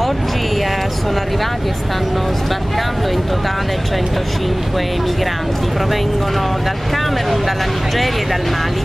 Oggi eh, sono arrivati e stanno sbarcando in totale 105 migranti, provengono dal Camerun, dalla Nigeria e dal Mali.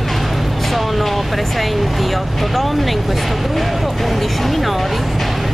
Sono presenti 8 donne in questo gruppo, 11 minori,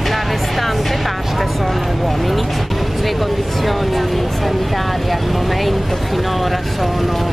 la restante parte sono uomini. Le condizioni sanitarie al momento finora sono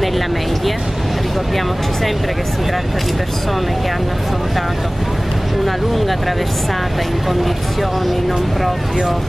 nella media, ricordiamoci sempre che si tratta di persone che hanno affrontato una lunga traversata in condizioni non proprio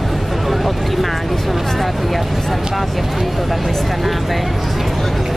ottimali, sono stati salvati appunto da questa nave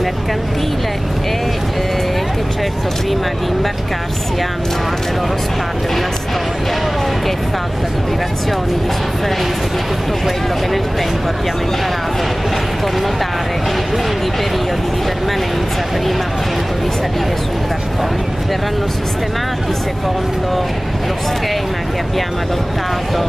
mercantile e eh, che certo prima di imbarcarsi hanno alle loro spalle una storia che è fatta di privazioni, di sofferenze, di tutto quello che nel tempo abbiamo imparato a connotare i lunghi periodi di permanenza prima appunto di salire sul barcone. Verranno sistemati secondo lo schema che abbiamo adottato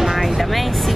ormai da mesi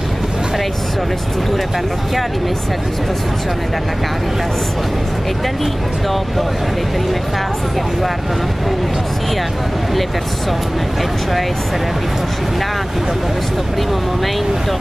presso le strutture parrocchiali messe a disposizione dalla Caritas. E da lì dopo le prime fasi che riguardano appunto sia le persone e cioè essere rifocillati dopo questo primo momento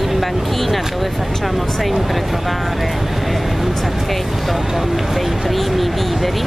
in banchina dove facciamo sempre trovare eh, un sacchetto con dei primi viveri,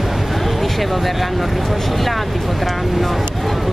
dicevo verranno rifocillati, potranno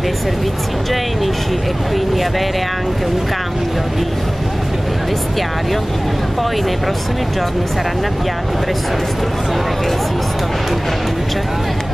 dei servizi igienici e quindi avere anche un cambio di vestiario, poi nei prossimi giorni saranno avviati presso le strutture che esistono in provincia.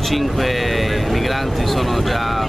5 migranti sono già,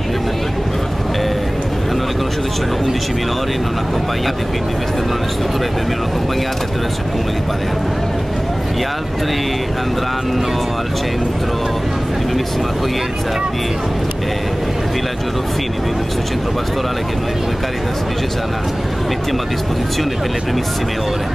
eh, hanno riconosciuto che ci sono 11 minori non accompagnati, quindi queste le strutture che vengono accompagnate attraverso il comune di Palermo. Gli altri andranno al centro di primissima accoglienza di eh, Villaggio Ruffini, quindi questo centro pastorale che noi come Caritas di Cesana mettiamo a disposizione per le primissime ore.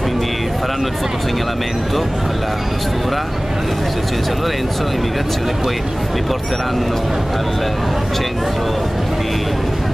Quindi faranno il fotosegnalamento alla questura, alla di San Lorenzo, immigrazione e poi li porteranno al centro di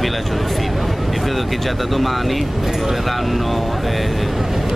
Villaggio Ruffino e credo che già da domani eh, verranno eh,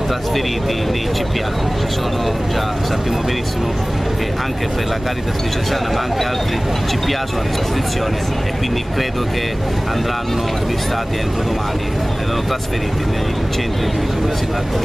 trasferiti nei CPA, ci sono già, sappiamo benissimo che anche per la Caritas di Cesana ma anche altri CPA sono a disposizione e quindi credo che andranno smistati entro domani, verranno trasferiti nei centri di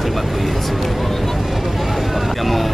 prima accoglienza. Abbiamo,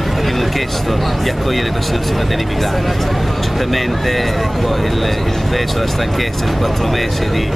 chiesto di accogliere questi nostri fratelli migranti. Certamente ecco, il, il peso, la stanchezza di quattro mesi di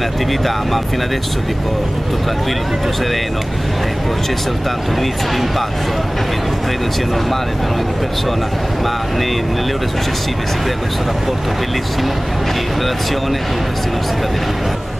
piena attività, ma fino adesso dico, tutto tranquillo, tutto sereno, ecco, c'è soltanto l'inizio di impatto che credo sia normale per ogni persona, ma nei, nelle ore successive si crea questo rapporto bellissimo di relazione con questi nostri migranti.